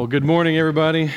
Well, good morning, everybody.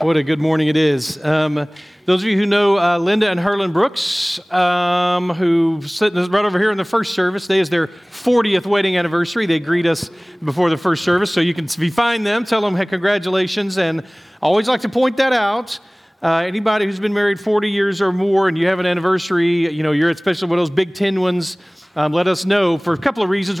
What a good morning it is. Um, those of you who know uh, Linda and Herlin Brooks, um, who right over here in the first service, today is their 40th wedding anniversary. They greet us before the first service, so you can, if you find them, tell them hey, congratulations. And I always like to point that out. Uh, anybody who's been married 40 years or more and you have an anniversary, you know, you're especially one of those Big Ten ones, um, let us know for a couple of reasons.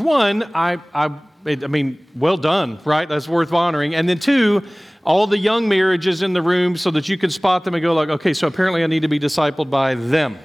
One, I, I I mean, well done, right? That's worth honoring. And then two, all the young marriages in the room so that you can spot them and go like, okay, so apparently I need to be discipled by them.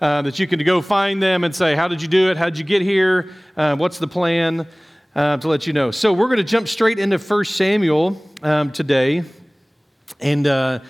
Uh, that you can go find them and say, how did you do it? How did you get here? Uh, what's the plan? Uh, to let you know. So we're going to jump straight into 1 Samuel um, today. And, uh,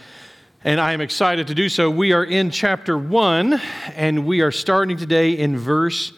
and I am excited to do so. We are in chapter 1, and we are starting today in verse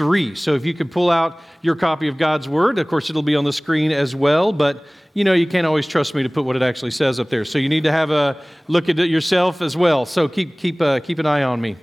3. So if you could pull out your copy of God's Word, of course, it'll be on the screen as well, but you know, you can't always trust me to put what it actually says up there. So you need to have a look at it yourself as well. So keep, keep, uh, keep an eye on me.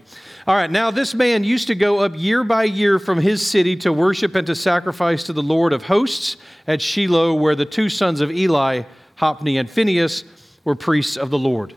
All right, now this man used to go up year by year from his city to worship and to sacrifice to the Lord of hosts at Shiloh, where the two sons of Eli, Hophni and Phinehas, were priests of the Lord.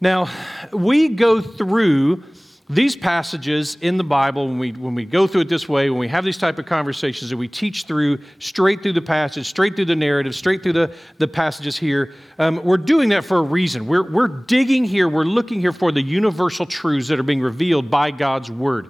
Now, we go through these passages in the Bible, when we, when we go through it this way, when we have these type of conversations that we teach through, straight through the passage, straight through the narrative, straight through the, the passages here, um, we're doing that for a reason. We're, we're digging here, we're looking here for the universal truths that are being revealed by God's Word.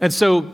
And so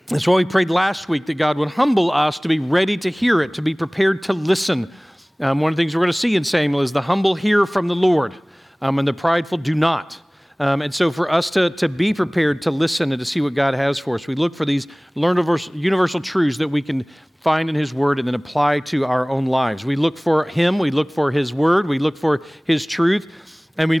that's why we prayed last week that God would humble us to be ready to hear it, to be prepared to listen. Um, one of the things we're going to see in Samuel is the humble hear from the Lord, um, and the prideful do not. Um, and so, for us to, to be prepared to listen and to see what God has for us, we look for these universal truths that we can find in His Word and then apply to our own lives. We look for Him, we look for His Word, we look for His truth, and we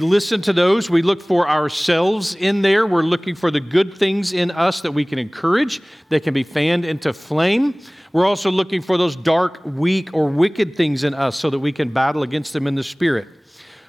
listen to those. We look for ourselves in there. We're looking for the good things in us that we can encourage, that can be fanned into flame. We're also looking for those dark, weak, or wicked things in us so that we can battle against them in the Spirit.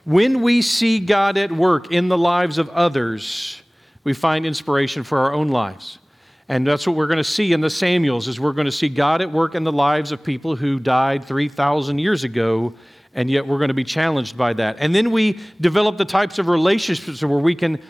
When we see God at work in the lives of others, we find inspiration for our own lives. And that's what we're going to see in the Samuels is we're going to see God at work in the lives of people who died 3,000 years ago and yet we're going to be challenged by that. And then we develop the types of relationships where we can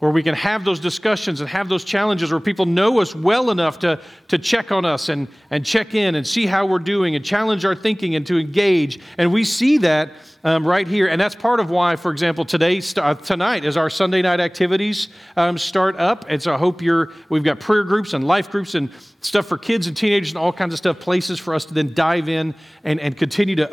where we can have those discussions and have those challenges where people know us well enough to, to check on us and, and check in and see how we're doing and challenge our thinking and to engage. And we see that um, right here. And that's part of why, for example, today, uh, tonight, as our Sunday night activities um, start up. And so I hope you're, we've got prayer groups and life groups and stuff for kids and teenagers and all kinds of stuff, places for us to then dive in and, and continue to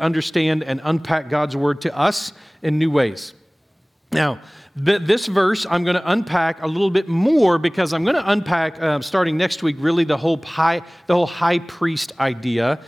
understand and unpack God's word to us in new ways. Now, this verse I'm going to unpack a little bit more because I'm going to unpack uh, starting next week really the whole high, the whole high priest idea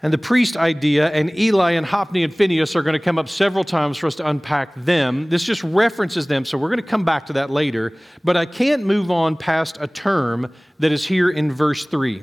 and the priest idea, and Eli and Hophni and Phinehas are going to come up several times for us to unpack them. This just references them, so we're going to come back to that later. But I can't move on past a term that is here in verse 3.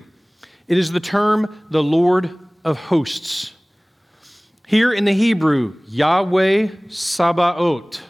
It is the term the Lord of hosts. Here in the Hebrew, Yahweh Sabaoth.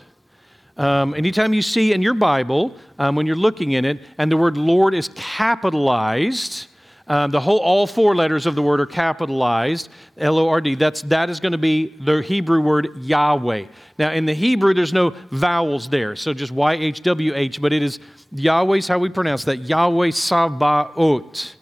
Um, anytime you see in your Bible, um, when you're looking in it, and the word Lord is capitalized, um, the whole, all four letters of the word are capitalized, L O R D. That's that is going to be the Hebrew word Yahweh. Now, in the Hebrew, there's no vowels there, so just Y H W H. But it is Yahweh's how we pronounce that. Yahweh Sabaoth.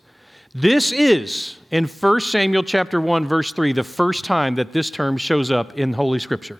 This is in 1 Samuel chapter 1, verse 3, the first time that this term shows up in Holy Scripture.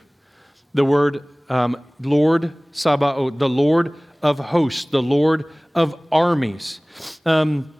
The word um, Lord Sabaoth, the Lord of hosts, the Lord of armies. Um,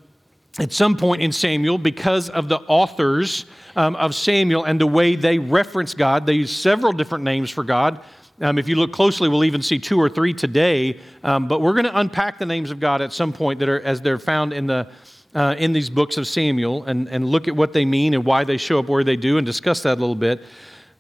at some point in Samuel, because of the authors um, of Samuel and the way they reference God, they use several different names for God. Um, if you look closely, we'll even see two or three today. Um, but we're going to unpack the names of God at some point that are as they're found in the uh, in these books of Samuel and, and look at what they mean and why they show up where they do and discuss that a little bit.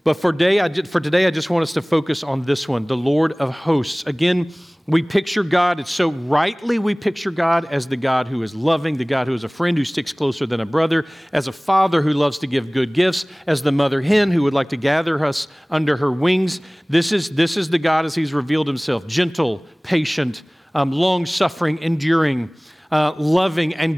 But for, day, I, for today, I just want us to focus on this one, the Lord of hosts. Again, we picture God, it's so rightly we picture God as the God who is loving, the God who is a friend who sticks closer than a brother, as a father who loves to give good gifts, as the mother hen who would like to gather us under her wings. This is, this is the God as he's revealed himself gentle, patient, um, long suffering, enduring, uh, loving, and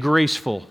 graceful.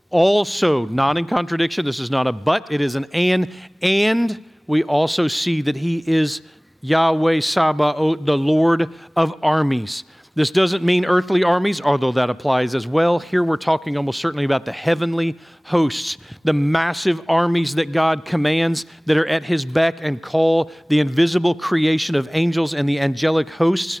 Also, not in contradiction, this is not a but, it is an and, and we also see that he is Yahweh Sabaoth, the Lord of armies. This doesn't mean earthly armies, although that applies as well. Here we're talking almost certainly about the heavenly hosts, the massive armies that God commands that are at his beck and call, the invisible creation of angels and the angelic hosts.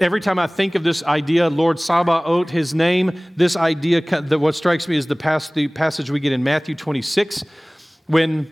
Every time I think of this idea, Lord Sabaoth, his name, this idea, what strikes me is the passage we get in Matthew 26 when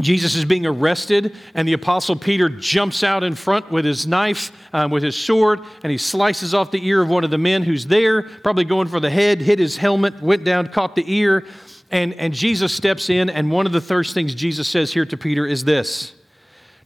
Jesus is being arrested, and the Apostle Peter jumps out in front with his knife, um, with his sword, and he slices off the ear of one of the men who's there, probably going for the head, hit his helmet, went down, caught the ear. And, and Jesus steps in, and one of the first things Jesus says here to Peter is this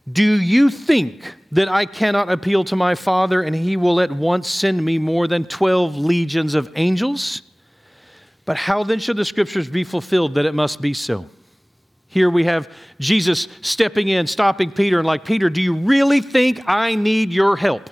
Do you think that I cannot appeal to my Father, and he will at once send me more than 12 legions of angels? But how then should the scriptures be fulfilled that it must be so? Here we have Jesus stepping in, stopping Peter, and like, Peter, do you really think I need your help?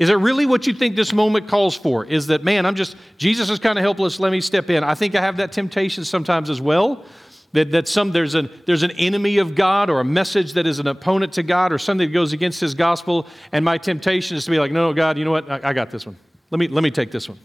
Is it really what you think this moment calls for? Is that, man, I'm just, Jesus is kind of helpless, let me step in. I think I have that temptation sometimes as well. That, that some there's an there's an enemy of God or a message that is an opponent to God or something that goes against his gospel, and my temptation is to be like, no, no, God, you know what? I, I got this one. Let me let me take this one.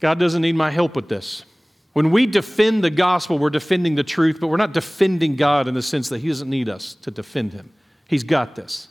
God doesn't need my help with this. When we defend the gospel, we're defending the truth, but we're not defending God in the sense that He doesn't need us to defend Him. He's got this.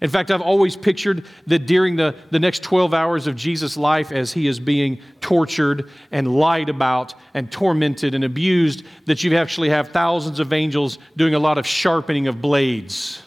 In fact, I've always pictured that during the, the next 12 hours of Jesus' life, as he is being tortured and lied about and tormented and abused, that you actually have thousands of angels doing a lot of sharpening of blades.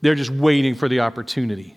They're just waiting for the opportunity.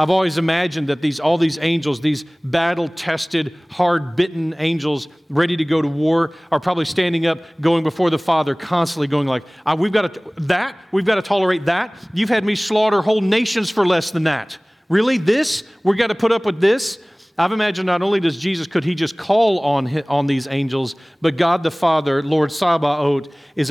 I've always imagined that these, all these angels, these battle tested, hard bitten angels ready to go to war, are probably standing up, going before the Father, constantly going like, ah, We've got to, that, we've got to tolerate that. You've had me slaughter whole nations for less than that. Really? This? We've got to put up with this? I've imagined not only does Jesus, could he just call on, on these angels, but God the Father, Lord Sabaoth, is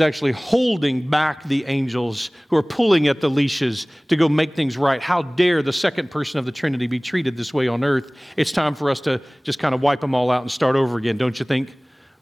actually holding back the angels who are pulling at the leashes to go make things right. How dare the second person of the Trinity be treated this way on earth? It's time for us to just kind of wipe them all out and start over again, don't you think?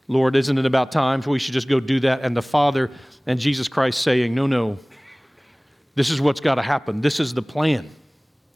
Lord, isn't it about time we should just go do that? And the Father and Jesus Christ saying, No, no, this is what's got to happen. This is the plan.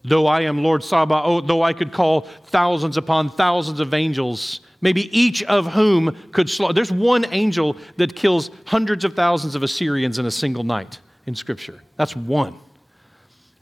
Though I am Lord Sabaoth, oh, though I could call thousands upon thousands of angels, maybe each of whom could slaughter. There's one angel that kills hundreds of thousands of Assyrians in a single night in Scripture. That's one.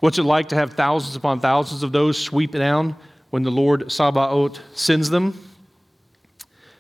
What's it like to have thousands upon thousands of those sweep down when the Lord Sabaoth sends them?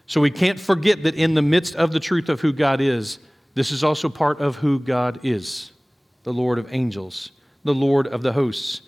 So we can't forget that in the midst of the truth of who God is, this is also part of who God is the Lord of angels, the Lord of the hosts.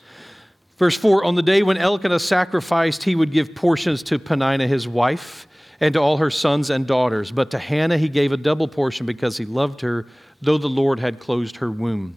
Verse 4 On the day when Elkanah sacrificed, he would give portions to Peninnah, his wife, and to all her sons and daughters. But to Hannah, he gave a double portion because he loved her, though the Lord had closed her womb.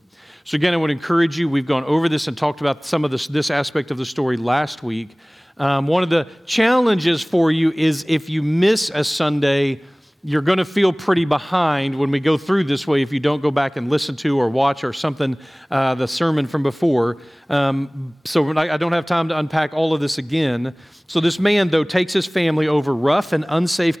So, again, I would encourage you. We've gone over this and talked about some of this, this aspect of the story last week. Um, one of the challenges for you is if you miss a Sunday, you're going to feel pretty behind when we go through this way if you don't go back and listen to or watch or something uh, the sermon from before. Um, so I, I don't have time to unpack all of this again. So this man, though, takes his family over rough and unsafe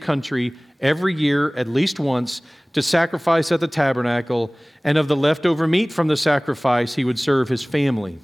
country every year, at least once, to sacrifice at the tabernacle, and of the leftover meat from the sacrifice, he would serve his family.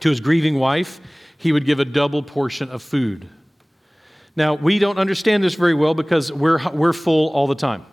To his grieving wife, he would give a double portion of food. Now, we don't understand this very well because we're, we're full all the time.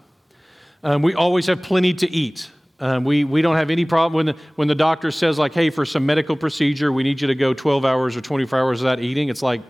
Um, we always have plenty to eat. Um, we, we don't have any problem when the, when the doctor says, like, hey, for some medical procedure, we need you to go 12 hours or 24 hours without eating. It's like,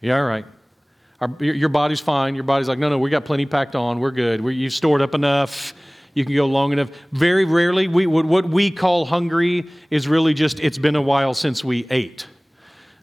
yeah, all right. Our, your, your, body's fine. Your body's like, no, no, we got plenty packed on. We're good. we you've stored up enough. You can go long enough. Very rarely, we, what we call hungry is really just, it's been a while since we ate.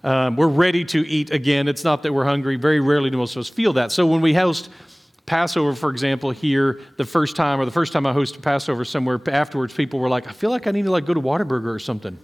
Um, we're ready to eat again. It's not that we're hungry. Very rarely do most of us feel that. So when we host Passover, for example, here the first time, or the first time I hosted Passover somewhere afterwards, people were like, I feel like I need to like go to Whataburger or something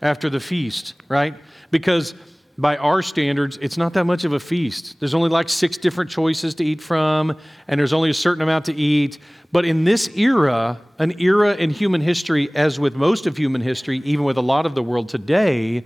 after the feast, right? Because by our standards, it's not that much of a feast. There's only like six different choices to eat from, and there's only a certain amount to eat. But in this era, an era in human history, as with most of human history, even with a lot of the world today,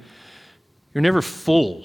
you're never full.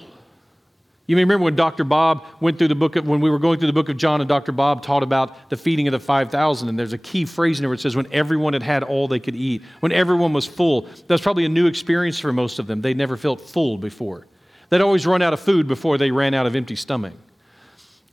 You may remember when Dr. Bob went through the book of, when we were going through the book of John and Dr. Bob taught about the feeding of the 5,000 and there's a key phrase in there where it says when everyone had had all they could eat, when everyone was full. That's probably a new experience for most of them. They never felt full before. They'd always run out of food before they ran out of empty stomach.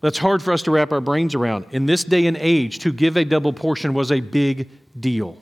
That's hard for us to wrap our brains around. In this day and age, to give a double portion was a big deal.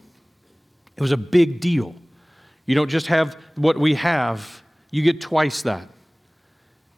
It was a big deal. You don't just have what we have, you get twice that.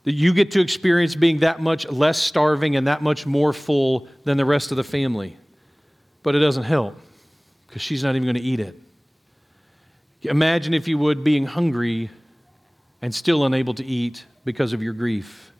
That you get to experience being that much less starving and that much more full than the rest of the family. But it doesn't help because she's not even going to eat it. Imagine, if you would, being hungry and still unable to eat because of your grief.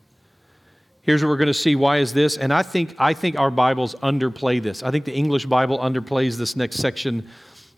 Here's what we're going to see. Why is this? And I think, I think our Bibles underplay this. I think the English Bible underplays this next section.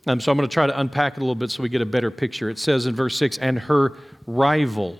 Um, so I'm going to try to unpack it a little bit so we get a better picture. It says in verse 6 and her rival.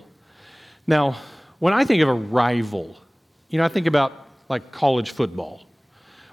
Now, when I think of a rival, you know, I think about like college football.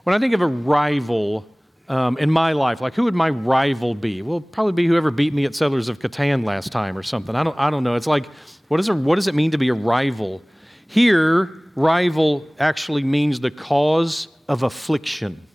When I think of a rival um, in my life, like who would my rival be? Well, probably be whoever beat me at Settlers of Catan last time or something. I don't, I don't know. It's like, what, is a, what does it mean to be a rival? Here, rival actually means the cause of affliction,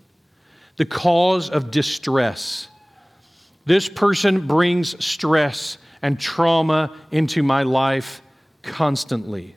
the cause of distress. This person brings stress and trauma into my life constantly.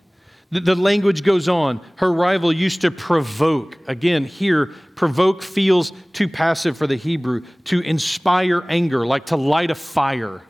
The, language goes on. Her rival used to provoke. Again, here, provoke feels too passive for the Hebrew. To inspire anger, like to light a fire,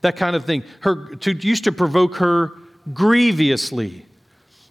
that kind of thing. Her to, used to provoke her grievously.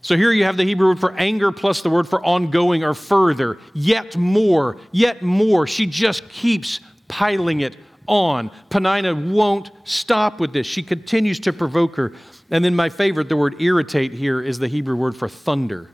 So here you have the Hebrew word for anger plus the word for ongoing or further. Yet more, yet more. She just keeps piling it on. Peninnah won't stop with this. She continues to provoke her. And then my favorite, the word irritate here, is the Hebrew word for thunder.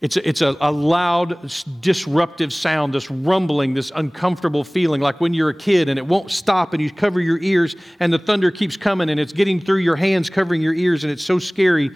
It's a, it's a, a, loud, disruptive sound, this rumbling, this uncomfortable feeling, like when you're a kid and it won't stop and you cover your ears and the thunder keeps coming and it's getting through your hands, covering your ears, and it's so scary.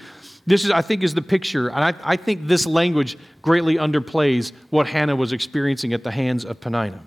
This is, I think, is the picture. And I, I think this language greatly underplays what Hannah was experiencing at the hands of Peninnah.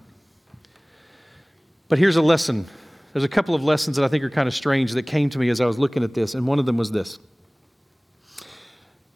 But here's a lesson there's a couple of lessons that I think are kind of strange that came to me as I was looking at this, and one of them was this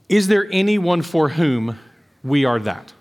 Is there anyone for whom we are that?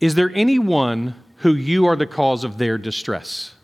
Is there anyone who you are the cause of their distress?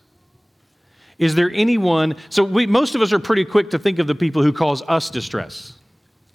Is there anyone? So, we, most of us are pretty quick to think of the people who cause us distress.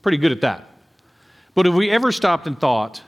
Pretty good at that. But have we ever stopped and thought,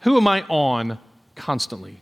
who am I on constantly?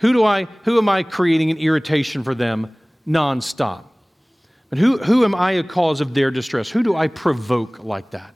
Who, do I, who am I creating an irritation for them nonstop. But who, who am I a cause of their distress? Who do I provoke like that?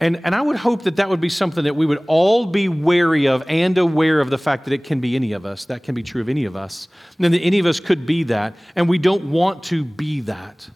And, and I would hope that that would be something that we would all be wary of and aware of the fact that it can be any of us. That can be true of any of us. And that any of us could be that. And we don't want to be that.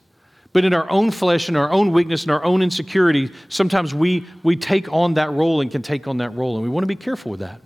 But in our own flesh and our own weakness and our own insecurity, sometimes we, we take on that role and can take on that role. And we want to be careful with that.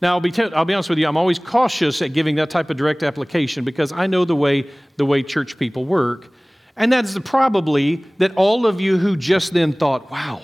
Now, I'll be, t- I'll be honest with you, I'm always cautious at giving that type of direct application because I know the way, the way church people work. And that's probably that all of you who just then thought, wow,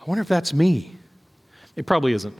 I wonder if that's me. It probably isn't.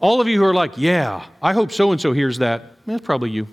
All of you who are like, yeah, I hope so and so hears that, eh, that's probably you.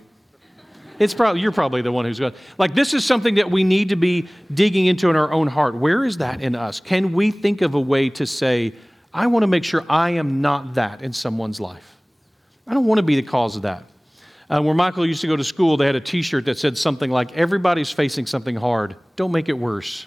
It's probably you're probably the one who's going. Like this is something that we need to be digging into in our own heart. Where is that in us? Can we think of a way to say, I want to make sure I am not that in someone's life. I don't want to be the cause of that. Uh, where Michael used to go to school, they had a t shirt that said something like, Everybody's facing something hard. Don't make it worse.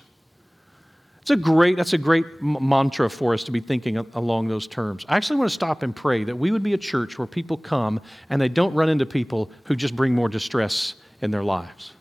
It's a great, that's a great m- mantra for us to be thinking a- along those terms. I actually want to stop and pray that we would be a church where people come and they don't run into people who just bring more distress in their lives.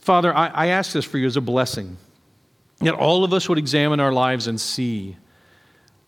Father, I, I ask this for you as a blessing that all of us would examine our lives and see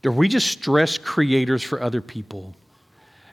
are we just stress creators for other people?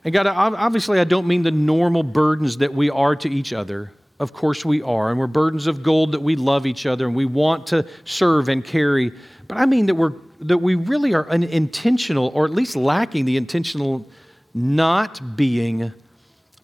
And God, obviously, I don't mean the normal burdens that we are to each other. Of course, we are. And we're burdens of gold that we love each other and we want to serve and carry. But I mean that, we're, that we really are unintentional, or at least lacking the intentional not being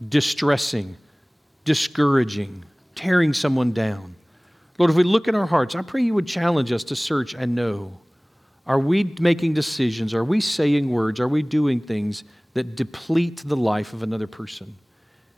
distressing, discouraging, tearing someone down. Lord, if we look in our hearts, I pray you would challenge us to search and know are we making decisions? Are we saying words? Are we doing things that deplete the life of another person?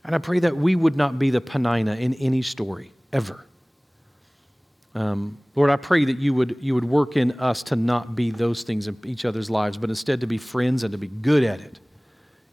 And I pray that we would not be the Peninnah in any story, ever. Um, Lord, I pray that you would, you would work in us to not be those things in each other's lives, but instead to be friends and to be good at it.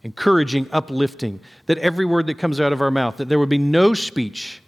Encouraging, uplifting, that every word that comes out of our mouth, that there would be no speech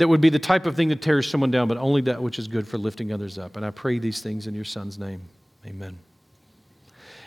that would be the type of thing that tears someone down, but only that which is good for lifting others up. And I pray these things in your Son's name. Amen.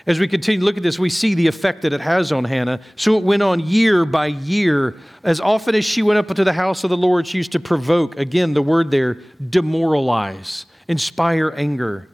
As we continue to look at this, we see the effect that it has on Hannah. So it went on year by year. As often as she went up into the house of the Lord, she used to provoke, again, the word there, demoralize, inspire anger.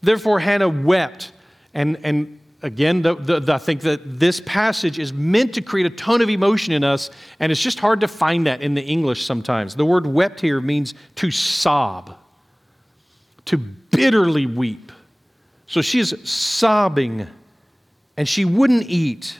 Therefore, Hannah wept. And, and again, the, the, I think that this passage is meant to create a ton of emotion in us, and it's just hard to find that in the English sometimes. The word wept here means to sob, to bitterly weep. So she's sobbing and she wouldn't eat.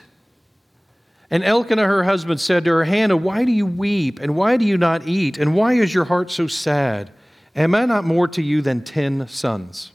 And Elkanah, her husband, said to her, Hannah, why do you weep? And why do you not eat? And why is your heart so sad? Am I not more to you than ten sons?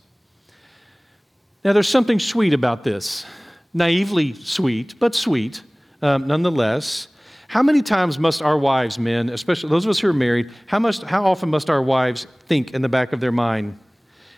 Now, there's something sweet about this. Naively sweet, but sweet um, nonetheless. How many times must our wives, men, especially those of us who are married, how, must, how often must our wives think in the back of their mind,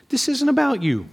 this isn't about you?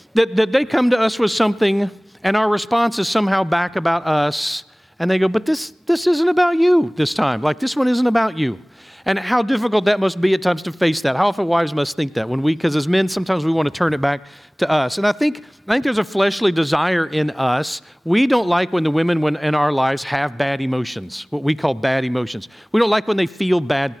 that, that they come to us with something and our response is somehow back about us and they go but this this isn't about you this time like this one isn't about you and how difficult that must be at times to face that how often wives must think that when we because as men sometimes we want to turn it back to us and i think i think there's a fleshly desire in us we don't like when the women in our lives have bad emotions what we call bad emotions we don't like when they feel bad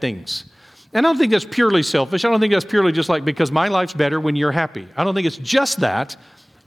things and I don't think that's purely selfish. I don't think that's purely just like because my life's better when you're happy. I don't think it's just that,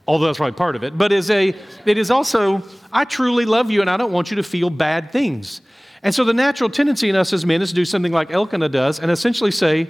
although that's probably part of it. But is a, it is also, I truly love you and I don't want you to feel bad things. And so the natural tendency in us as men is to do something like Elkanah does and essentially say,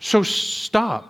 So stop.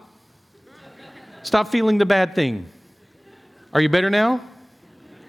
Stop feeling the bad thing. Are you better now?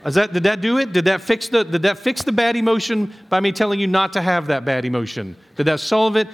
Is that, did that do it? Did that, fix the, did that fix the bad emotion by me telling you not to have that bad emotion? Did that solve it?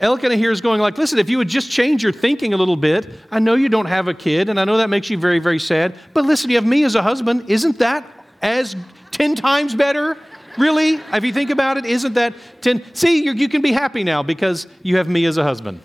Elkanah here is going like, listen, if you would just change your thinking a little bit, I know you don't have a kid, and I know that makes you very, very sad, but listen, you have me as a husband. Isn't that as 10 times better? Really? If you think about it, isn't that 10? See, you can be happy now because you have me as a husband,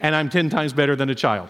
and I'm 10 times better than a child.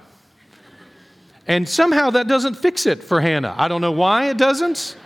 And somehow that doesn't fix it for Hannah. I don't know why it doesn't.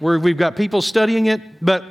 We've got people studying it, but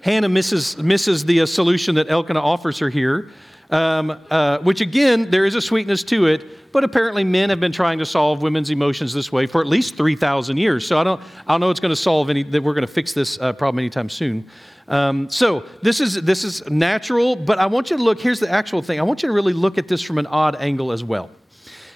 Hannah misses, misses the uh, solution that Elkanah offers her here, um, uh, which again, there is a sweetness to it, but apparently men have been trying to solve women's emotions this way for at least 3,000 years. So I don't, I don't know it's going to solve any, that we're going to fix this uh, problem anytime soon. Um, so this is, this is natural, but I want you to look, here's the actual thing. I want you to really look at this from an odd angle as well.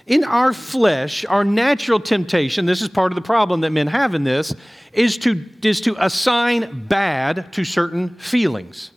In our flesh, our natural temptation, this is part of the problem that men have in this, is to, is to assign bad to certain feelings.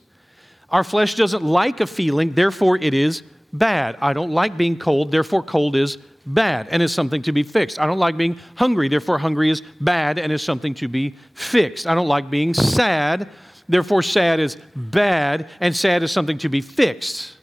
Our flesh doesn't like a feeling, therefore it is bad. I don't like being cold, therefore cold is bad and is something to be fixed. I don't like being hungry, therefore hungry is bad and is something to be fixed. I don't like being sad, therefore sad is bad and sad is something to be fixed.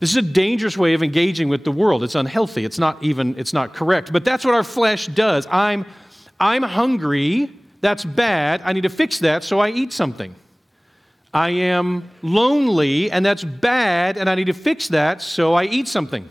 This is a dangerous way of engaging with the world. It's unhealthy. It's not even it's not correct. But that's what our flesh does. I'm I'm hungry. That's bad. I need to fix that, so I eat something. I am lonely, and that's bad, and I need to fix that, so I eat something.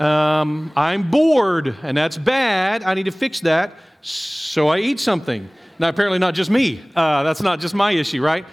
Um, I'm bored, and that's bad. I need to fix that, so I eat something. Now, apparently, not just me. Uh, that's not just my issue, right?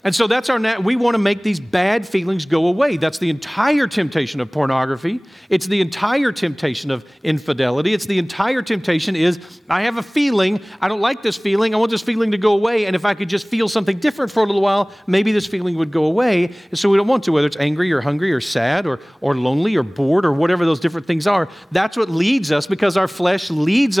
And so that's our, nat- we want to make these bad feelings go away. That's the entire temptation of pornography. It's the entire temptation of infidelity. It's the entire temptation is, I have a feeling, I don't like this feeling, I want this feeling to go away. And if I could just feel something different for a little while, maybe this feeling would go away. And so we don't want to, whether it's angry or hungry or sad or, or lonely or bored or whatever those different things are. That's what leads us because our flesh leads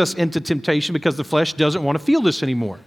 us into temptation because the flesh doesn't want to feel this anymore.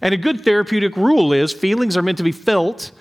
And a good therapeutic rule is feelings are meant to be felt,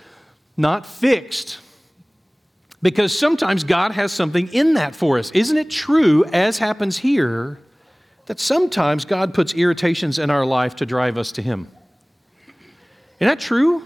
not fixed. Because sometimes God has something in that for us. Isn't it true, as happens here, that sometimes God puts irritations in our life to drive us to Him? Isn't that true? I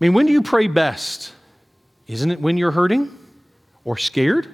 mean, when do you pray best? Isn't it when you're hurting or scared?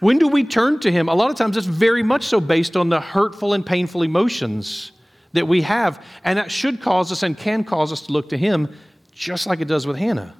When do we turn to Him? A lot of times it's very much so based on the hurtful and painful emotions that we have. And that should cause us and can cause us to look to Him just like it does with Hannah.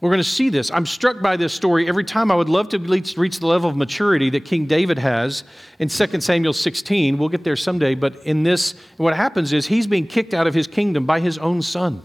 We're going to see this. I'm struck by this story every time. I would love to reach the level of maturity that King David has in 2 Samuel 16. We'll get there someday, but in this, what happens is he's being kicked out of his kingdom by his own son,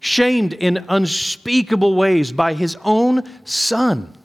shamed in unspeakable ways by his own son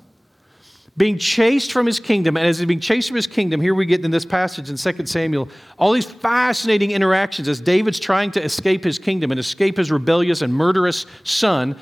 being chased from his kingdom. And as he's being chased from his kingdom, here we get in this passage in 2 Samuel all these fascinating interactions as David's trying to escape his kingdom and escape his rebellious and murderous son.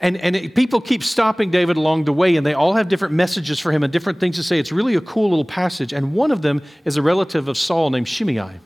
And, and it, people keep stopping David along the way, and they all have different messages for him and different things to say. It's really a cool little passage. And one of them is a relative of Saul named Shimei.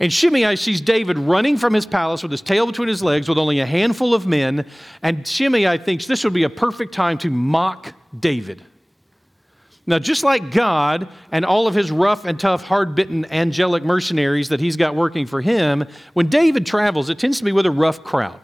And Shimei sees David running from his palace with his tail between his legs with only a handful of men. And Shimei thinks this would be a perfect time to mock David. Now, just like God and all of his rough and tough, hard bitten angelic mercenaries that he's got working for him, when David travels, it tends to be with a rough crowd.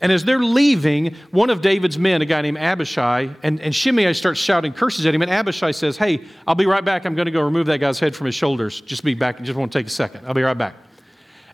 And as they're leaving, one of David's men, a guy named Abishai, and, and Shimei starts shouting curses at him. And Abishai says, Hey, I'll be right back. I'm going to go remove that guy's head from his shoulders. Just be back. Just want to take a second. I'll be right back.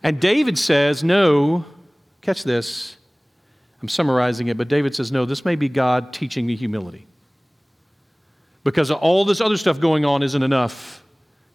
And David says, No, catch this. I'm summarizing it, but David says, No, this may be God teaching me humility because all this other stuff going on isn't enough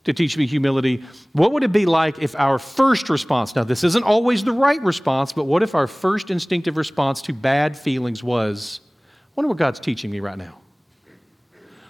to teach me humility. What would it be like if our first response, now this isn't always the right response, but what if our first instinctive response to bad feelings was, I wonder what God's teaching me right now?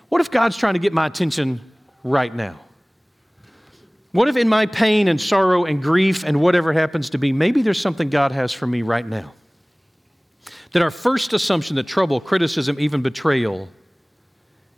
What if God's trying to get my attention right now? What if in my pain and sorrow and grief and whatever happens to be, maybe there's something God has for me right now? That our first assumption that trouble, criticism, even betrayal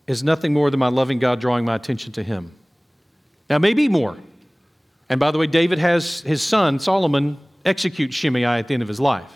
is nothing more than my loving God drawing my attention to Him. Now, maybe more. And by the way, David has his son, Solomon, execute Shimei at the end of his life.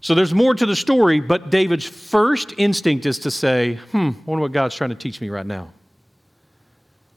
So there's more to the story, but David's first instinct is to say, hmm, I wonder what God's trying to teach me right now.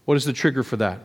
What is the trigger for that?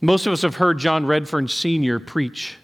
Most of us have heard John Redfern Sr. preach.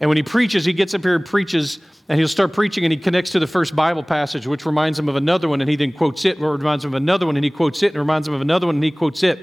And when he preaches, he gets up here and preaches and he'll start preaching and he connects to the first Bible passage, which reminds him of another one, and he then quotes it, or reminds him of another one, and he quotes it, and reminds him of another one, and he quotes it.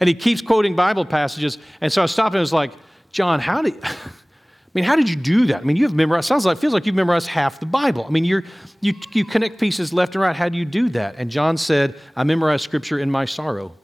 And he keeps quoting Bible passages. And so I stopped and I was like, John, how did. I mean, how did you do that? I mean, you've memorized, sounds like, feels like you've memorized half the Bible. I mean, you're, you, you connect pieces left and right. How do you do that? And John said, I memorize scripture in my sorrow.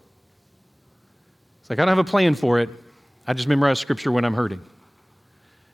It's like, I don't have a plan for it. I just memorize scripture when I'm hurting.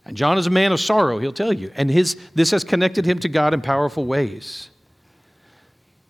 And John is a man of sorrow, he'll tell you. And his, this has connected him to God in powerful ways.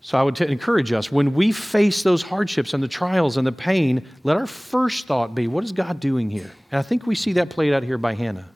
So I would t- encourage us when we face those hardships and the trials and the pain, let our first thought be, what is God doing here? And I think we see that played out here by Hannah.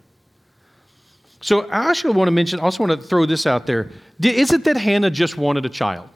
So I actually want to mention, also want to throw this out there. Is it that Hannah just wanted a child?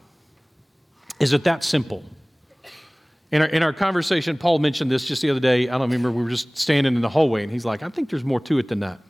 Is it that simple? In our, in our conversation, Paul mentioned this just the other day. I don't remember, we were just standing in the hallway, and he's like, I think there's more to it than that.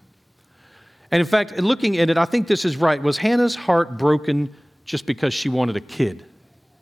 And in fact, looking at it, I think this is right. Was Hannah's heart broken just because she wanted a kid?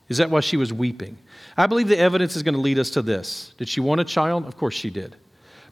Is that why she was weeping? I believe the evidence is going to lead us to this. Did she want a child? Of course she did.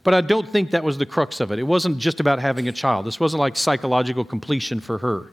But I don't think that was the crux of it. It wasn't just about having a child, this wasn't like psychological completion for her.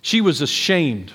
She was ashamed.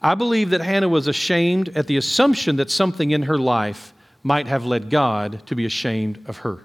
I believe that Hannah was ashamed at the assumption that something in her life might have led God to be ashamed of her.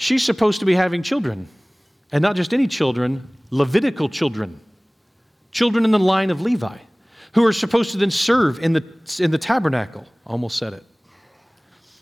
She's supposed to be having children, and not just any children, Levitical children, children in the line of Levi, who are supposed to then serve in the, in the tabernacle. Almost said it.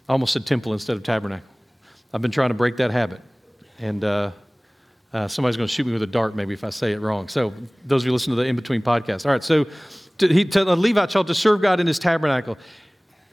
I almost said temple instead of tabernacle. I've been trying to break that habit. And uh, uh, somebody's going to shoot me with a dart maybe if I say it wrong. So, those of you listen to the in between podcast. All right, so to, he, to a Levite child to serve God in his tabernacle.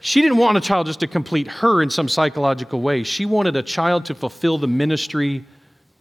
She didn't want a child just to complete her in some psychological way. She wanted a child to fulfill the ministry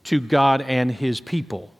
to God and his people.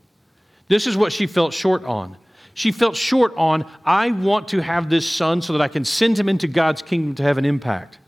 This is what she felt short on. She felt short on, I want to have this son so that I can send him into God's kingdom to have an impact.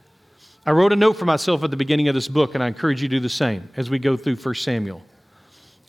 I wrote a note for myself at the beginning of this book, and I encourage you to do the same as we go through 1 Samuel.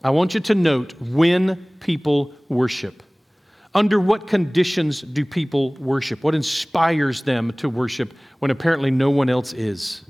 I want you to note when people worship. Under what conditions do people worship? What inspires them to worship when apparently no one else is?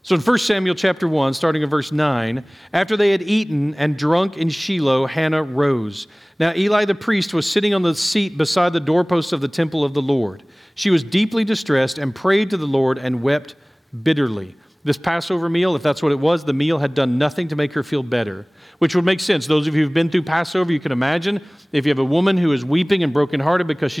So in 1 Samuel chapter 1, starting in verse 9, after they had eaten and drunk in Shiloh, Hannah rose. Now Eli the priest was sitting on the seat beside the doorpost of the temple of the Lord. She was deeply distressed and prayed to the Lord and wept bitterly. This Passover meal, if that's what it was, the meal had done nothing to make her feel better, which would make sense. Those of you who've been through Passover, you can imagine if you have a woman who is weeping and brokenhearted because she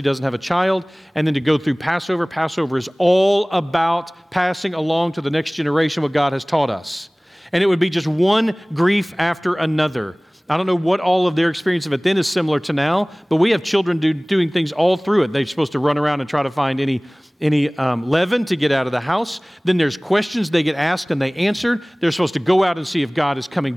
doesn't have a child, and then to go through Passover, Passover is all about passing along to the next generation what God has taught us. And it would be just one grief after another. I don't know what all of their experience of it then is similar to now, but we have children do, doing things all through it. They're supposed to run around and try to find any any um, leaven to get out of the house. Then there's questions they get asked and they answered. They're supposed to go out and see if God is coming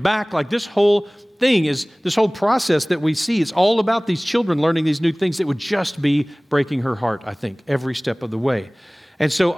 back. Like this whole thing is, this whole process that we see is all about these children learning these new things. It would just be breaking her heart, I think, every step of the way. And so,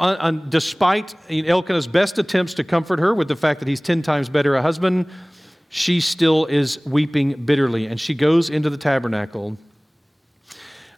despite Elkanah's best attempts to comfort her with the fact that he's 10 times better a husband, she still is weeping bitterly. And she goes into the tabernacle.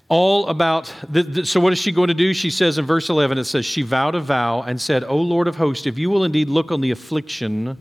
All about the, the, so what is she going to do? She says in verse 11 it says she vowed a vow and said o lord of hosts if you will indeed look on the affliction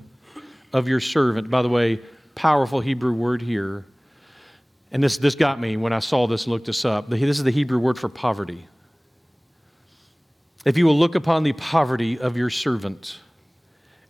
of your servant by the way powerful hebrew word here. And this, this got me when i saw this and looked this up. This is the hebrew word for poverty. If you will look upon the poverty of your servant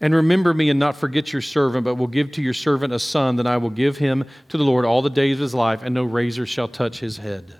and remember me and not forget your servant, but will give to your servant a son, then I will give him to the Lord all the days of his life, and no razor shall touch his head.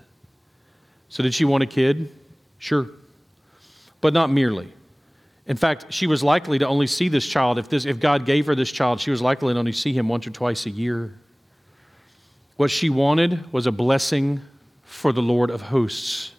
So, did she want a kid? Sure. But not merely. In fact, she was likely to only see this child. If, this, if God gave her this child, she was likely to only see him once or twice a year. What she wanted was a blessing for the Lord of hosts.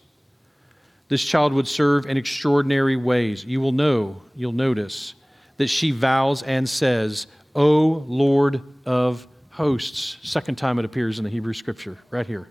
This child would serve in extraordinary ways. You will know, you'll notice, that she vows and says, O Lord of hosts. Second time it appears in the Hebrew scripture, right here.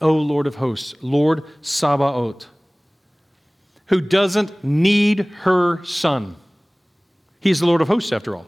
O Lord of hosts, Lord Sabaoth, who doesn't need her son. He's the Lord of hosts, after all.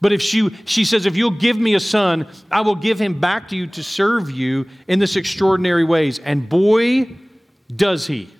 But if she, she says, if you'll give me a son, I will give him back to you to serve you in this extraordinary ways. And boy, does he.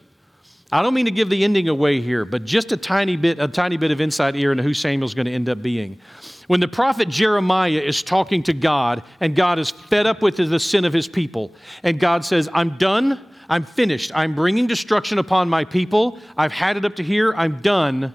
I don't mean to give the ending away here, but just a tiny bit, a tiny bit of inside ear into who Samuel's going to end up being. When the prophet Jeremiah is talking to God, and God is fed up with the sin of his people, and God says, I'm done, I'm finished, I'm bringing destruction upon my people, I've had it up to here, I'm done.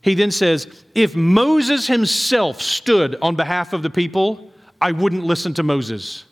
He then says, If Moses himself stood on behalf of the people, I wouldn't listen to Moses.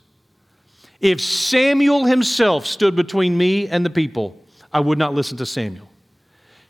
If Samuel himself stood between me and the people, I would not listen to Samuel.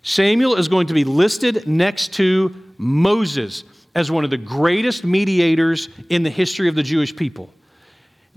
Samuel is going to be listed next to Moses as one of the greatest mediators in the history of the Jewish people.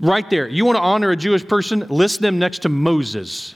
Right there. You want to honor a Jewish person? List them next to Moses.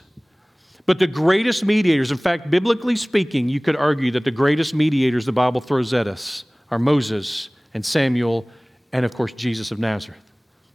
But the greatest mediators, in fact, biblically speaking, you could argue that the greatest mediators the Bible throws at us are Moses and Samuel and, of course, Jesus of Nazareth.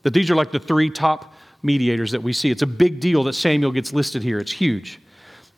That these are like the three top mediators that we see. It's a big deal that Samuel gets listed here, it's huge.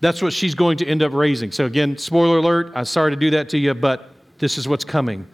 That's what she's going to end up raising. So, again, spoiler alert, I'm sorry to do that to you, but this is what's coming.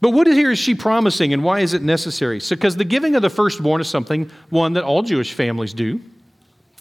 But what here is she promising and why is it necessary? So, because the giving of the firstborn is something, one, that all Jewish families do.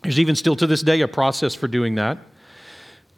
There's even still to this day a process for doing that.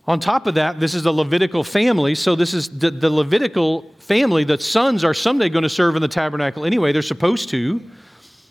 On top of that, this is the Levitical family. So, this is the, the Levitical family. The sons are someday going to serve in the tabernacle anyway. They're supposed to.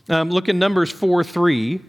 Um, look in Numbers 4 3.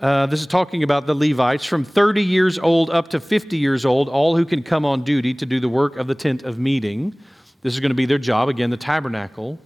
Uh, this is talking about the Levites from 30 years old up to 50 years old, all who can come on duty to do the work of the tent of meeting. This is going to be their job, again, the tabernacle.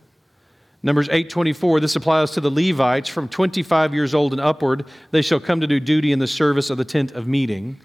Numbers 8:24 this applies to the Levites from 25 years old and upward they shall come to do duty in the service of the tent of meeting.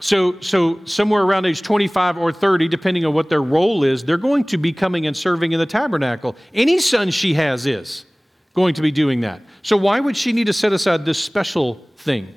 So so somewhere around age 25 or 30 depending on what their role is they're going to be coming and serving in the tabernacle. Any son she has is going to be doing that. So why would she need to set aside this special thing?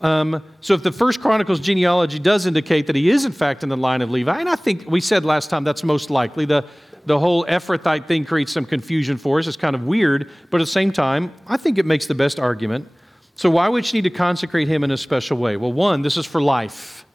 Um, so if the first Chronicles genealogy does indicate that he is in fact in the line of Levi, and I think we said last time that's most likely. The, the whole Ephrathite thing creates some confusion for us. It's kind of weird, but at the same time, I think it makes the best argument. So why would she need to consecrate him in a special way? Well, one, this is for life,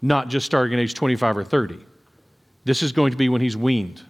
not just starting at age 25 or 30. This is going to be when he's weaned,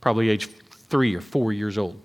probably age three or four years old.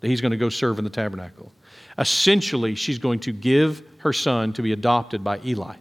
That he's going to go serve in the tabernacle. Essentially, she's going to give her son to be adopted by Eli,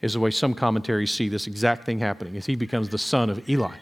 is the way some commentaries see this exact thing happening, as he becomes the son of Eli.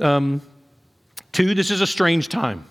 Um, two, this is a strange time.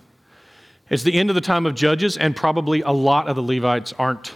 It's the end of the time of Judges, and probably a lot of the Levites aren't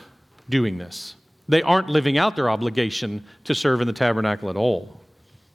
doing this. They aren't living out their obligation to serve in the tabernacle at all.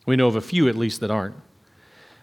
We know of a few, at least, that aren't.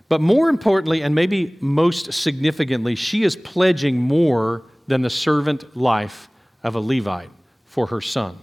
But more importantly, and maybe most significantly, she is pledging more than the servant life of a Levite for her son.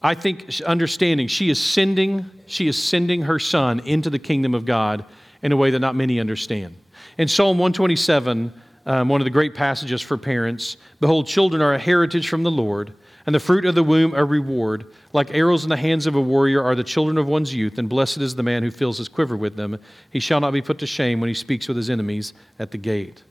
I think understanding she is sending she is sending her son into the kingdom of God in a way that not many understand. In Psalm 127, um, one of the great passages for parents, behold, children are a heritage from the Lord, and the fruit of the womb a reward. Like arrows in the hands of a warrior are the children of one's youth, and blessed is the man who fills his quiver with them. He shall not be put to shame when he speaks with his enemies at the gate.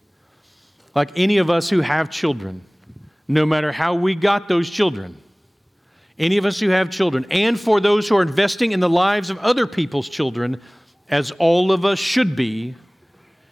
Like any of us who have children, no matter how we got those children, any of us who have children, and for those who are investing in the lives of other people's children, as all of us should be,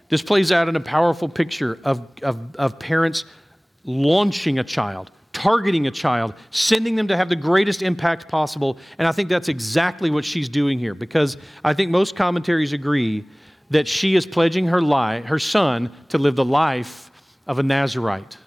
this plays out in a powerful picture of, of, of parents launching a child, targeting a child, sending them to have the greatest impact possible. And I think that's exactly what she's doing here because I think most commentaries agree that she is pledging her, her son to live the life of a Nazarite,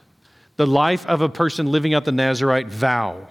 the life of a person living out the Nazarite vow.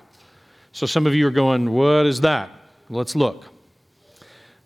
So some of you are going, What is that? Let's look.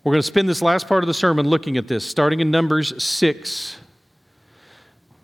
We're going to spend this last part of the sermon looking at this, starting in Numbers 6.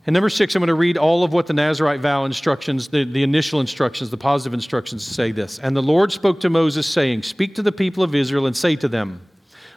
In number six, I'm going to read all of what the Nazarite vow instructions, the, the initial instructions, the positive instructions say this. And the Lord spoke to Moses, saying, Speak to the people of Israel and say to them,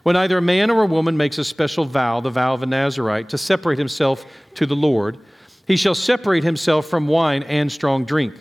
When either a man or a woman makes a special vow, the vow of a Nazarite, to separate himself to the Lord, he shall separate himself from wine and strong drink.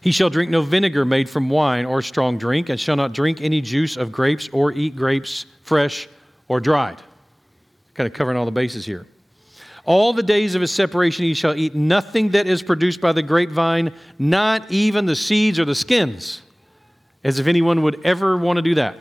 He shall drink no vinegar made from wine or strong drink, and shall not drink any juice of grapes or eat grapes fresh or dried. Kind of covering all the bases here. All the days of his separation he shall eat nothing that is produced by the grapevine, not even the seeds or the skins, as if anyone would ever want to do that.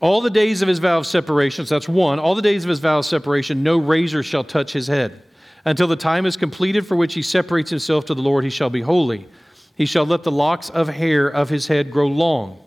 All the days of his vow of separation, so that's one, all the days of his vow of separation, no razor shall touch his head. Until the time is completed for which he separates himself to the Lord, he shall be holy. He shall let the locks of hair of his head grow long.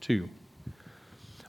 Two.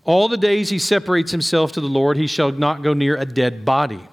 All the days he separates himself to the Lord, he shall not go near a dead body,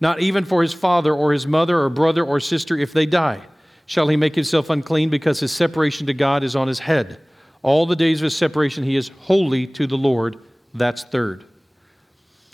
not even for his father or his mother or brother or sister if they die. Shall he make himself unclean because his separation to God is on his head. All the days of his separation he is holy to the Lord. That's third.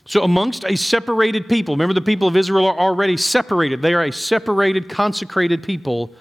So, amongst a separated people, remember the people of Israel are already separated. They are a separated, consecrated people.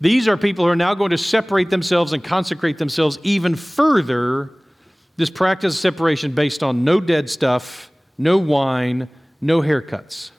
These are people who are now going to separate themselves and consecrate themselves even further. This practice of separation based on no dead stuff, no wine, no haircuts.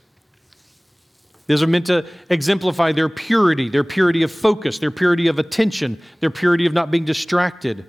These are meant to exemplify their purity, their purity of focus, their purity of attention, their purity of not being distracted,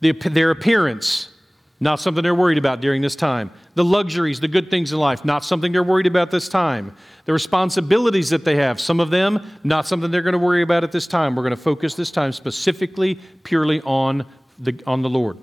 their appearance, not something they're worried about during this time. The luxuries, the good things in life, not something they're worried about this time. The responsibilities that they have, some of them, not something they're going to worry about at this time. We're going to focus this time specifically, purely on the, on the Lord.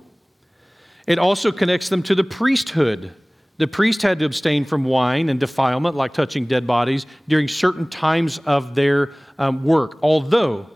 It also connects them to the priesthood. The priest had to abstain from wine and defilement, like touching dead bodies, during certain times of their um, work, although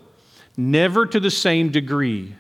never to the same degree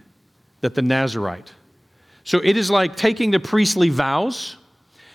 that the Nazarite. So it is like taking the priestly vows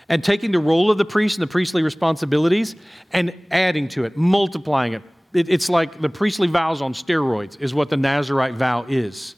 and taking the role of the priest and the priestly responsibilities and adding to it, multiplying it. it. It's like the priestly vows on steroids, is what the Nazarite vow is.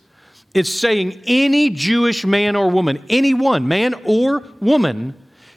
It's saying any Jewish man or woman, anyone, man or woman,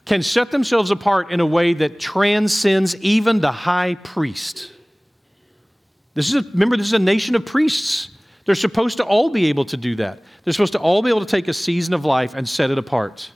can set themselves apart in a way that transcends even the high priest. This is a, remember, this is a nation of priests. They're supposed to all be able to do that. They're supposed to all be able to take a season of life and set it apart.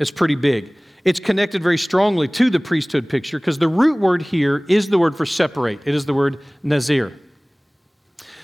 It's pretty big. It's connected very strongly to the priesthood picture because the root word here is the word for separate. It is the word nazir.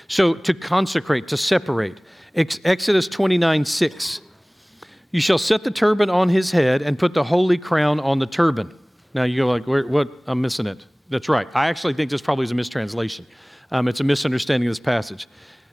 So to consecrate, to separate. Exodus 29 6. You shall set the turban on his head and put the holy crown on the turban. Now you go like, what? I'm missing it. That's right. I actually think this probably is a mistranslation. Um, it's a misunderstanding of this passage.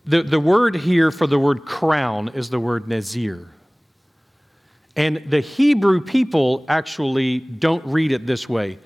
The, the word here for the word crown is the word nazir. And the Hebrew people actually don't read it this way.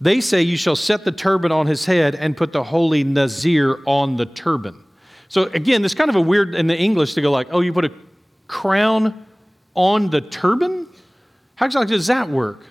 They say, You shall set the turban on his head and put the holy nazir on the turban. So again, this kind of a weird in the English to go like, Oh, you put a crown on the turban? How exactly does that work?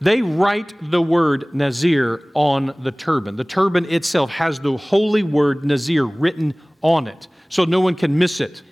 They write the word Nazir on the turban. The turban itself has the holy word Nazir written on it, so no one can miss it.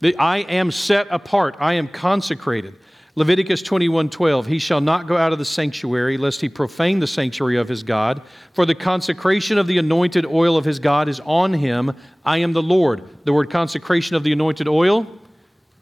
The, I am set apart, I am consecrated. Leviticus 21:12 He shall not go out of the sanctuary lest he profane the sanctuary of his God for the consecration of the anointed oil of his God is on him I am the Lord the word consecration of the anointed oil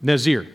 Nazir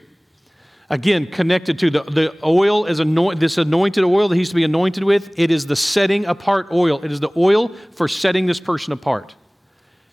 again connected to the, the oil is anoint, this anointed oil that he's to be anointed with it is the setting apart oil. It is the oil for setting this person apart.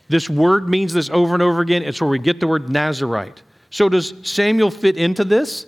This word means this over and over again. It's where we get the word Nazarite. So does Samuel fit into this?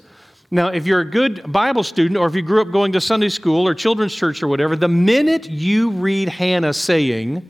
Now, if you're a good Bible student or if you grew up going to Sunday school or children's church or whatever, the minute you read Hannah saying,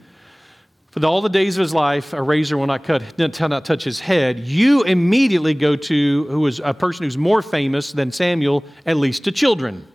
for all the days of his life, a razor will not cut, will not touch his head, you immediately go to who is a person who's more famous than Samuel, at least to children,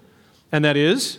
and that is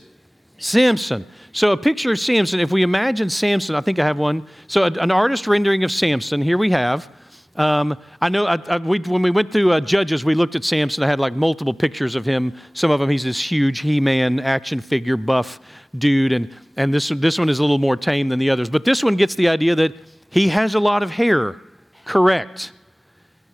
Samson. So, a picture of Samson, if we imagine Samson, I think I have one. So, an artist rendering of Samson, here we have. Um, I know I, I, we, when we went through uh, Judges, we looked at Samson. I had like multiple pictures of him. Some of them, he's this huge He Man action figure buff dude, and, and this, this one is a little more tame than the others. But this one gets the idea that he has a lot of hair. Correct.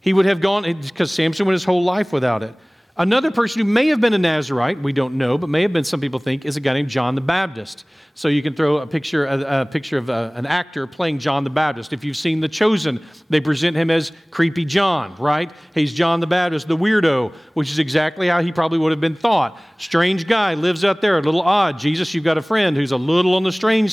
He would have gone, because Samson went his whole life without it. Another person who may have been a Nazarite, we don't know, but may have been, some people think, is a guy named John the Baptist. So you can throw a picture, a, a picture of a, uh, an actor playing John the Baptist. If you've seen The Chosen, they present him as Creepy John, right? He's John the Baptist, the weirdo, which is exactly how he probably would have been thought. Strange guy, lives out there, a little odd. Jesus, you've got a friend who's a little on the strange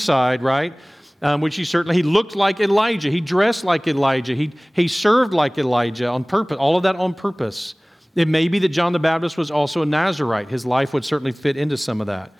side, right? Um, which he certainly he looked like Elijah. He dressed like Elijah. He he served like Elijah on purpose. All of that on purpose. It may be that John the Baptist was also a Nazarite. His life would certainly fit into some of that.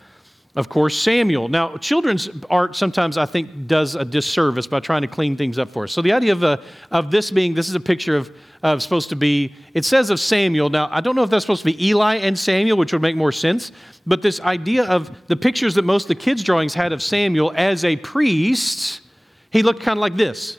Of course, Samuel. Now, children's art sometimes I think does a disservice by trying to clean things up for us. So the idea of, uh, of this being, this is a picture of, of supposed to be, it says of Samuel. Now, I don't know if that's supposed to be Eli and Samuel, which would make more sense, but this idea of the pictures that most of the kids' drawings had of Samuel as a priest, he looked kind of like this,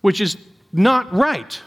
which is not right.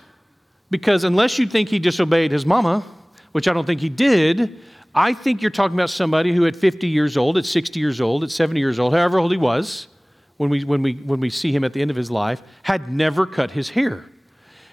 Because unless you think he disobeyed his mama, which I don't think he did, I think you're talking about somebody who at 50 years old, at 60 years old, at 70 years old, however old he was, when we, when we, when we see him at the end of his life, had never cut his hair.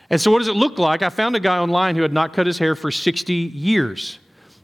And so, what does it look like? I found a guy online who had not cut his hair for 60 years.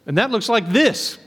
And that looks like this.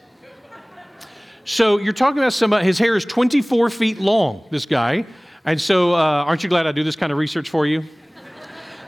So, you're talking about somebody, his hair is 24 feet long, this guy. And so, uh, aren't you glad I do this kind of research for you?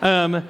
Um,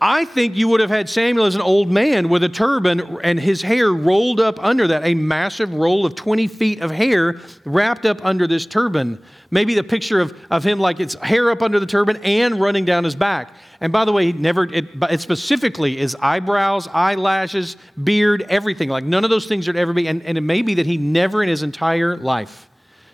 I think you would have had Samuel as an old man with a turban and his hair rolled up under that, a massive roll of 20 feet of hair wrapped up under this turban. Maybe the picture of, of him like it's hair up under the turban and running down his back. And by the way, he never, it, it specifically is eyebrows, eyelashes, beard, everything. Like none of those things would ever be. And, and it may be that he never in his entire life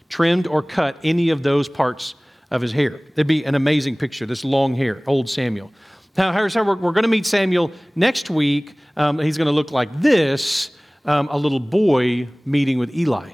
trimmed or cut any of those parts of his hair. It'd be an amazing picture, this long hair, old Samuel. Now, how we're, we're going to meet Samuel next week. Um, he's going to look like this um, a little boy meeting with Eli.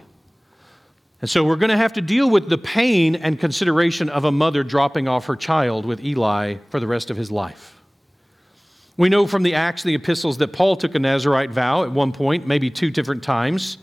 And so we're going to have to deal with the pain and consideration of a mother dropping off her child with Eli for the rest of his life. We know from the Acts the epistles that Paul took a Nazarite vow at one point, maybe two different times.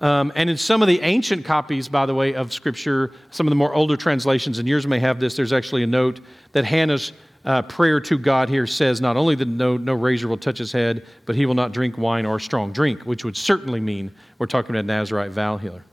Um, and in some of the ancient copies, by the way, of Scripture, some of the more older translations, and yours may have this, there's actually a note that Hannah's uh, prayer to God here says not only that no, no razor will touch his head, but he will not drink wine or strong drink, which would certainly mean we're talking about a Nazarite vow healer.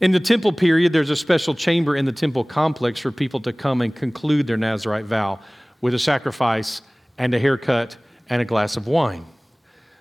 In the temple period, there's a special chamber in the temple complex for people to come and conclude their Nazarite vow with a sacrifice and a haircut and a glass of wine,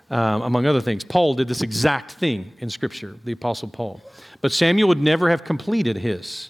um, among other things. Paul did this exact thing in Scripture, the Apostle Paul. But Samuel would never have completed his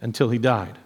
until he died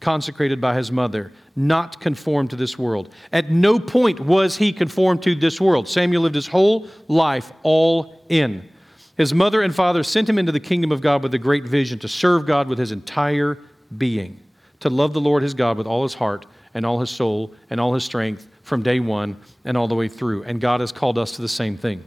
consecrated by his mother, not conformed to this world. At no point was he conformed to this world. Samuel lived his whole life all in. His mother and father sent him into the kingdom of God with a great vision to serve God with his entire being, to love the Lord his God with all his heart and all his soul and all his strength from day one and all the way through. And God has called us to the same thing.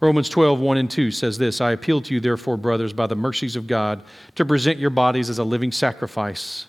Romans 12, 1 and 2 says this I appeal to you, therefore, brothers, by the mercies of God, to present your bodies as a living sacrifice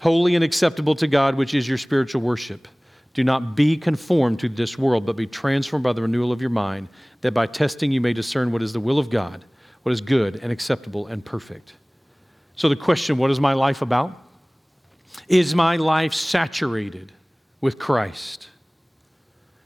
holy and acceptable to God, which is your spiritual worship. Do not be conformed to this world, but be transformed by the renewal of your mind, that by testing you may discern what is the will of God, what is good and acceptable and perfect. So, the question what is my life about? Is my life saturated with Christ?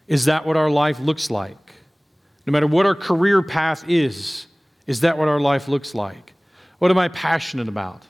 Is that what our life looks like? No matter what our career path is, is that what our life looks like? What am I passionate about?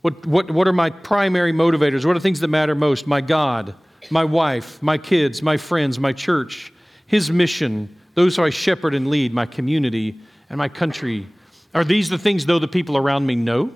What, what, what are my primary motivators? What are the things that matter most? My God, my wife, my kids, my friends, my church, His mission, those who I shepherd and lead, my community, and my country. Are these the things, though, the people around me know?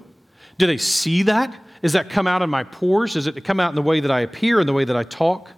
Do they see that? Does that come out in my pores? Does it come out in the way that I appear, in the way that I talk?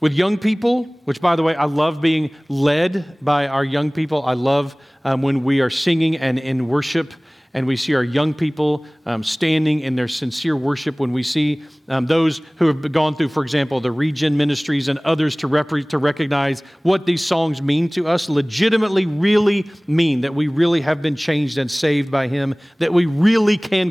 With young people, which by the way, I love being led by our young people. I love um, when we are singing and in worship and we see our young people um, standing in their sincere worship, when we see um, those who have gone through, for example, the Regen Ministries and others to, rep- to recognize what these songs mean to us, legitimately really mean that we really have been changed and saved by Him, that we really can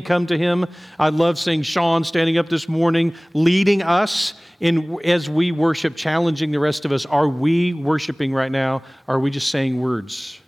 come to Him. I love seeing Sean standing up this morning, leading us in, as we worship, challenging the rest of us. Are we worshiping right now? Are we just saying words?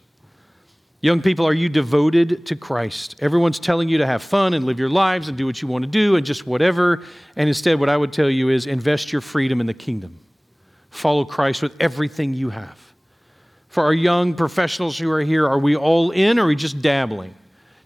Young people, are you devoted to Christ? Everyone's telling you to have fun and live your lives and do what you want to do and just whatever. And instead, what I would tell you is invest your freedom in the kingdom. Follow Christ with everything you have. For our young professionals who are here, are we all in or are we just dabbling?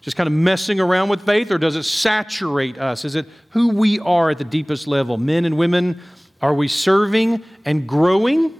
Just kind of messing around with faith, or does it saturate us? Is it who we are at the deepest level? Men and women, are we serving and growing?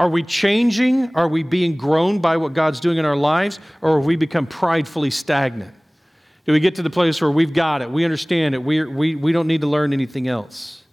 Are we changing? Are we being grown by what God's doing in our lives? Or have we become pridefully stagnant? Do we get to the place where we've got it, we understand it, we, we, we don't need to learn anything else?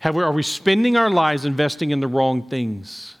Have we, are we spending our lives investing in the wrong things?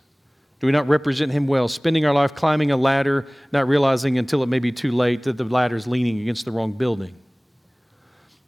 Do we not represent Him well? Spending our life climbing a ladder, not realizing until it may be too late that the ladder is leaning against the wrong building?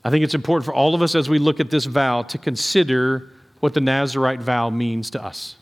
I think it's important for all of us as we look at this vow to consider what the Nazarite vow means to us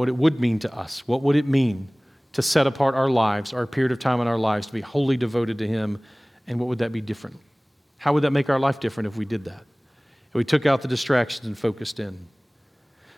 what it would mean to us. What would it mean to set apart our lives, our period of time in our lives, to be wholly devoted to Him? And what would that be different? How would that make our life different if we did that? If we took out the distractions and focused in.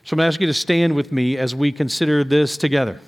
So I'm going to ask you to stand with me as we consider this together.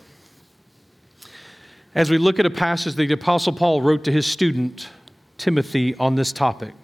As we look at a passage that the Apostle Paul wrote to his student, Timothy, on this topic.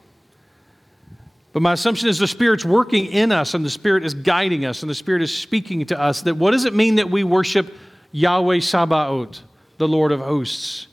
But my assumption is the Spirit's working in us and the Spirit is guiding us and the Spirit is speaking to us. That what does it mean that we worship Yahweh Sabaoth, the Lord of hosts?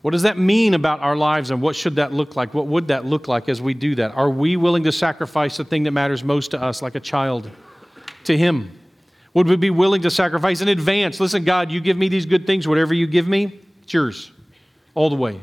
What does that mean about our lives and what should that look like? What would that look like as we do that? Are we willing to sacrifice the thing that matters most to us, like a child, to Him? Would we be willing to sacrifice in advance? Listen, God, you give me these good things, whatever you give me, it's yours all the way.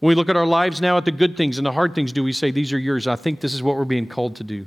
When we look at our lives now at the good things and the hard things, do we say, These are yours? I think this is what we're being called to do.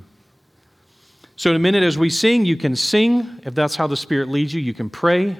So, in a minute, as we sing, you can sing. If that's how the Spirit leads you, you can pray.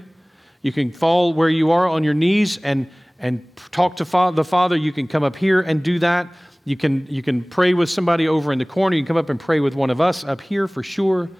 You can fall where you are on your knees and, and talk to fa- the Father. You can come up here and do that. You can, you can pray with somebody over in the corner. You can come up and pray with one of us up here for sure.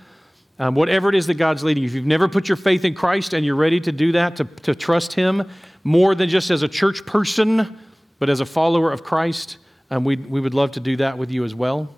Um, whatever it is that God's leading you. If you've never put your faith in Christ and you're ready to do that, to, to trust Him more than just as a church person, but as a follower of Christ, um, we, we would love to do that with you as well.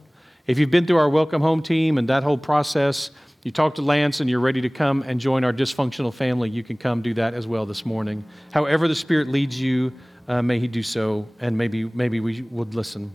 If you've been through our welcome home team and that whole process, you talk to Lance and you're ready to come and join our dysfunctional family, you can come do that as well this morning. However, the Spirit leads you, uh, may He do so, and maybe, maybe we would listen.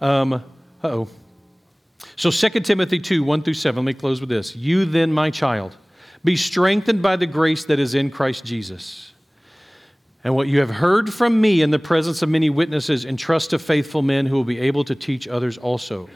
Um, oh. So 2 Timothy 2 1 through 7, let me close with this. You then, my child, be strengthened by the grace that is in Christ Jesus. And what you have heard from me in the presence of many witnesses, entrust to faithful men who will be able to teach others also.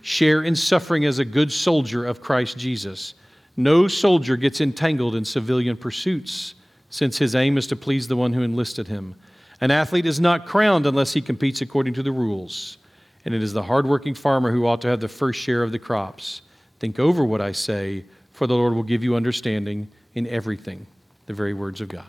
Share in suffering as a good soldier of Christ Jesus. No soldier gets entangled in civilian pursuits, since his aim is to please the one who enlisted him. An athlete is not crowned unless he competes according to the rules. And it is the hardworking farmer who ought to have the first share of the crops. Think over what I say, for the Lord will give you understanding in everything. The very words of God.